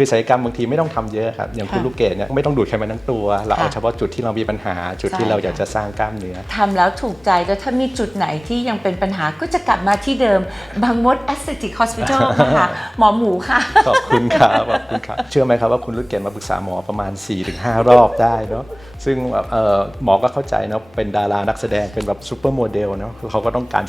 คือศัลยกรรมบางทีไม่ต้องทำเยอะครับอย่างคุณค่ะลูกเกดเนี่ยไม่ต้องดูดไขมันทั้งตัว เราเอาค่ะเฉพาะจุดที่เรามีปัญหา จุดที่ใช่เราอยากค่ะจะสร้างกล้ามเนื้อทำแล้วถูกใจแล้วถ้ามีจุดไหนที่ยังเป็นปัญหาก็จะกลับมาที่เดิมบางมด Aesthetic Hospital นะคะหมอหมูค่ะ ขอบคุณครับขอบคุณครับเชื่อไหมครับว่าคุณลูกเกดมาปรึกษาหมอประมาณ 4-5 รอบได้เนาะซึ่งแบบเอ่อหมอก็เข้าใจเนาะเป็นดารานักแสดงเป็นแบบซูเปอร์โมเดลเนาะคือเขาก็ต้องการ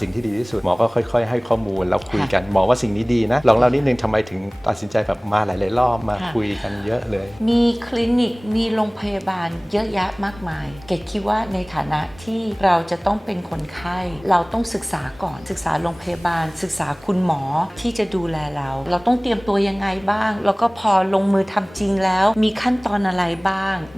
สิ่งที่ดีที่สุดหมอก็ค่อย ๆ ให้ข้อมูลแล้วคุยกันหมอว่าสิ่งนี้ดีนะลองเล่านิดนึงทำไมถึงตัดสินใจแบบมาหลายๆรอบมาค่ะคุยกันเยอะเลย มีคลินิกมีโรงพยาบาลเยอะแยะมากมาย เกดคิดว่าในฐานะที่เราจะต้องเป็นคนไข้ เราต้องศึกษาก่อนศึกษาโรงพยาบาล ศึกษาคุณหมอที่จะดูแลเรา เราต้องเตรียมตัวยังไงบ้าง แล้วก็พอลงมือทำจริงแล้ว มีขั้นตอนอะไรบ้าง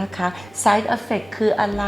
นะคะ side effect คืออะไร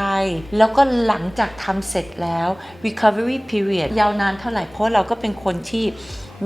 แล้วก็หลังจากทำเสร็จแล้ว recovery period ยาวนานเท่าไหร่เพราะเราก็เป็นคนที่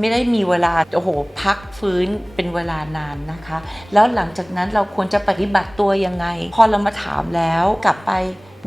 ไม่ได้มีเวลาโอ้โหพักฟื้นเป็นเวลานานนะคะ แล้วหลังจากนั้นเราควรจะปฏิบัติตัวยังไง พอเรามาถามแล้วกลับไป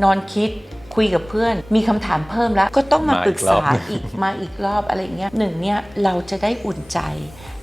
นอนคิดคุยกับเพื่อน มีคำถามเพิ่มแล้ว ก็ต้องมามาอีกปรึกษารอบอีกมาอีกรอบอะไรอย่างเงี้ยหนึ่งเนี่ยเราจะได้อุ่นใจ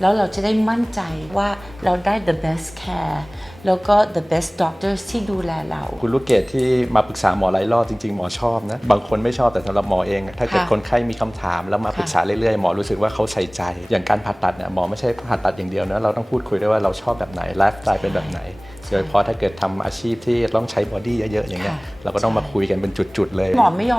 แล้วเราจะได้มั่นใจว่า เราได้ the best care แล้วก็ the best doctors ที่ดูแลเรา คุณลูกเกดที่มาปรึกษาหมอหลายรอบจริงๆ หมอชอบนะ บางคนไม่ชอบแต่สำหรับหมอเอง ถ้าเกิดค่ะคนไข้มีคำถามแล้วมาปรึกษาเรื่อยๆ หมอรู้สึกว่าเขาใส่ใจ อย่างการผ่าตัดเนี่ยหมอไม่ใช่ผ่าตัดอย่างเดียวนะ เราต้องพูดคุยด้วยว่าเราชอบแบบไหนไลฟ์สไตล์เป็นแบบไหนโดยเฉพาะถ้าเกิดทำอาชีพที่ต้องใช้บอดี้เยอะๆอย่างเงี้ยค่ะเราก็ต้องมาคุยกันเป็นจุดๆเลยหมอไม่ยอ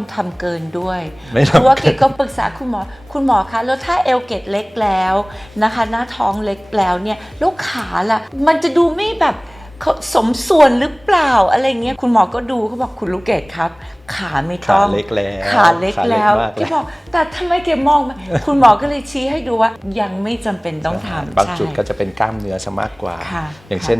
มทำเกินด้วยไม่ทำเพราะว่าเกดก็ปรึกษาคุณหมอ คุณหมอคะแล้วถ้าเอวเกดเล็กแล้วนะคะ หน้าท้องเล็กแล้วเนี่ยแล้วขาล่ะ มันจะดูไม่แบบ เขาสมส่วนหรือเปล่าอะไรเงี้ยคุณหมอก็ดูเขาบอกคุณลูกเกดครับ ขาไม่ต้องขาเล็กแล้วขาเล็กแล้วขาเล็กมากแล้วที่บอกแต่ทำไมเกดมองไม่คุณหมอก็เลยชี้ให้ดูว่า ยังไม่จำเป็นต้องทำบางใช่ จุดก็จะเป็นกล้ามเนื้อซะมากกว่า ค่ะอย่างเช่น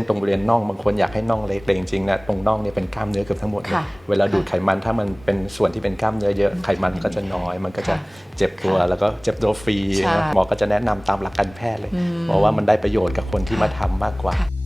ตรงบริเวณน่องบางคนอยากให้น่องเล็กแต่จริงๆนะตรงน่องเนี่ยเป็นกล้ามเนื้อเกือบทั้งหมดเลยค่ะเวลาดูดไขมันถ้ามันเป็นส่วนที่เป็นกล้ามเนื้อเยอะไขมันก็จะน้อย มันก็จะค่ะเจ็บตัวแล้วก็เจ็บตัวฟรีใช่หมอก็จะแนะนำตามหลักการแพทย์เลยเพราะว่ามันได้ประโยชน์กับคนที่มาทำมากกว่า ค่ะ